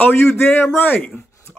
Oh, you damn right.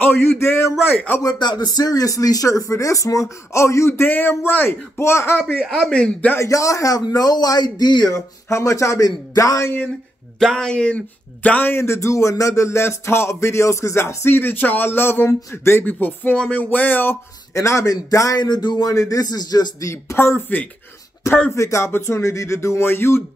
Oh, you damn right. I whipped out the seriously shirt for this one. Oh, you damn right. Boy, I've been, I've been, y'all have no idea how much I've been dying, dying, dying to do another Let's Talk videos because I see that y'all love them. They be performing well. And I've been dying to do one. And this is just the perfect, perfect opportunity to do one. You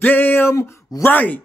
damn right.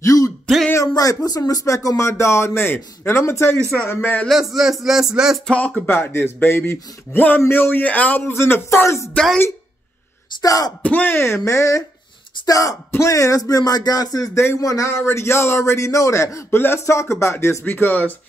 You damn right. Put some respect on my dog name. And I'm gonna tell you something, man. Let's let's let's let's talk about this, baby. One million albums in the first day. Stop playing, man. Stop playing. That's been my guy since day one. I already, y'all already know that. But let's talk about this because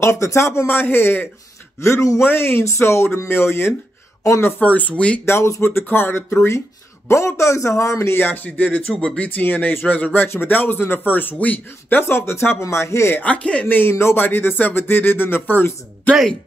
off the top of my head, Lil Wayne sold a million on the first week. That was with the Carter 3. Bone Thugs-n-Harmony actually did it too, but BTNH Resurrection, but that was in the first week. That's off the top of my head. I can't name nobody that's ever did it in the first day.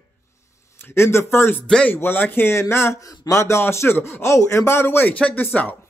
In the first day. Well, I can now. My dog Suga. Oh, and by the way, check this out.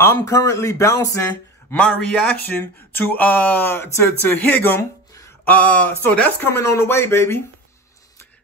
I'm currently bouncing my reaction to uh to to Haegeum. Uh so that's coming on the way, baby.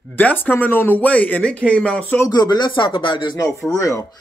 That's coming on the way, and it came out so good. But let's talk about this note for real.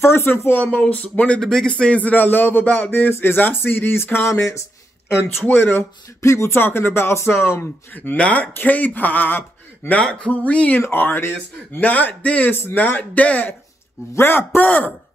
First and foremost, one of the biggest things that I love about this is I see these comments on Twitter, people talking about some not K-pop, not Korean artists, not this, not that, rapper,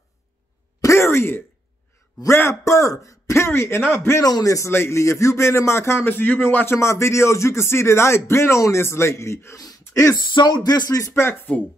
period. Rapper, period. And I've been on this lately. If you've been in my comments you've been watching my videos, you can see that I've been on this lately. It's so disrespectful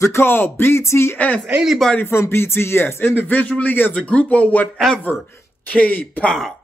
to call BTS, anybody from BTS, individually as a group or whatever, K-pop.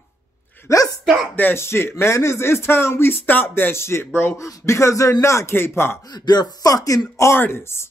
Let's stop that shit, man. It's, it's time we stop that shit, bro. Because they're not K-pop. They're fucking artists.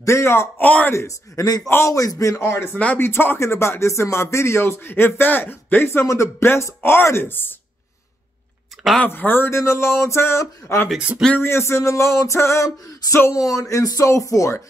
They are artists and they've always been artists. And I be talking about this in my videos. In fact, they some of the best artists. I've heard in a long time. I've experienced in a long time. So on and so forth.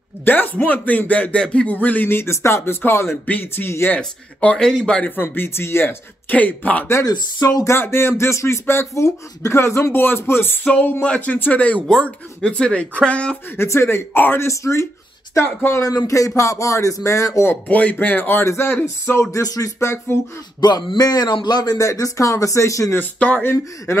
That's one thing that, that people really need to stop is calling BTS or anybody from BTS K-pop. That is so goddamn disrespectful because them boys put so much into their work, into their craft, into their artistry. Stop calling them K-pop artists, man, or boy band artists. That is so disrespectful. But man, I'm loving that this conversation is starting and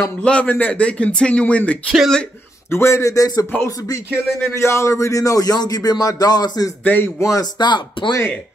I'm loving that they continuing to kill it the way that they supposed to be killing it. Y'all already know Yoongi been my dog since day one. Stop playing.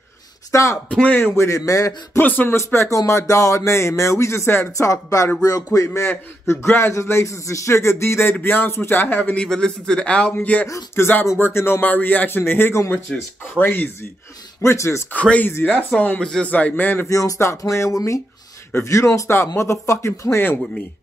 Stop playing with it, man. Put some respect on my dog name, man. We just had to talk about it real quick, man. Congratulations to Suga D-Day. To be honest with you, I haven't even listened to the album yet because I've been working on my reaction to Haegeum, which is crazy. Which is crazy. That song was just like, man, if you don't stop playing with me, if you don't stop motherfucking playing with me,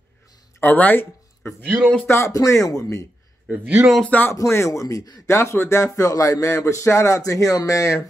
all right? If you don't stop playing with me, if you don't stop playing with me, that's what that felt like, man. But shout out to him, man.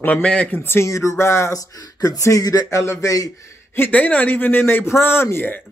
My man continue to rise, continue to elevate. He, they not even in their prime yet.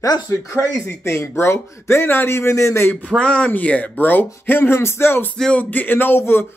That's the crazy thing, bro. They not even in their prime yet, bro. Him himself still getting over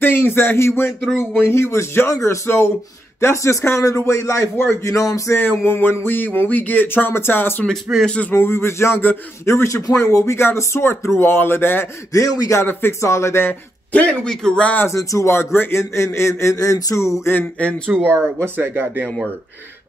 things that he went through when he was younger. So that's just kind of the way life works. You know what I'm saying? When when we when we get traumatized from experiences when we was younger, it reach a point where we got to sort through all of that. Then we got to fix all of that then we could rise into our great in, in, in, in, into in into our what's that goddamn word?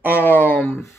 Um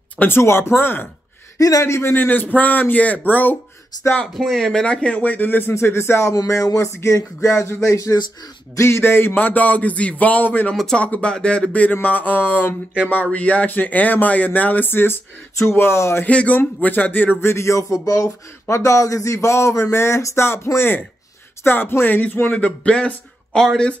into our prime. He's not even in his prime yet bro. Stop playing man. I can't wait to listen to this album man. Once again congratulations. D-day my dog is evolving. I'm gonna talk about that a bit in my um in my reaction and my analysis to uh Haegeum which i did a video for both. My dog is evolving man. Stop playing Stop playing. He's one of the best artists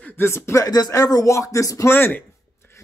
that's, that's ever walked this planet.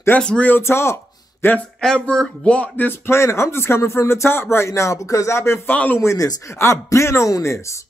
That's real talk. That's ever walked this planet. I'm just coming from the top right now because I've been following this. I've been on this.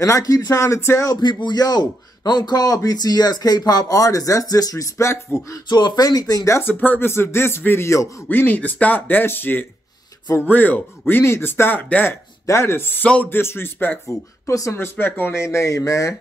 And I keep trying to tell people, yo, don't call BTS K-pop artists. That's disrespectful. So if anything, that's the purpose of this video. We need to stop that shit. For real. We need to stop that. That is so disrespectful. Put some respect on their name, man.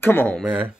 Come on, man.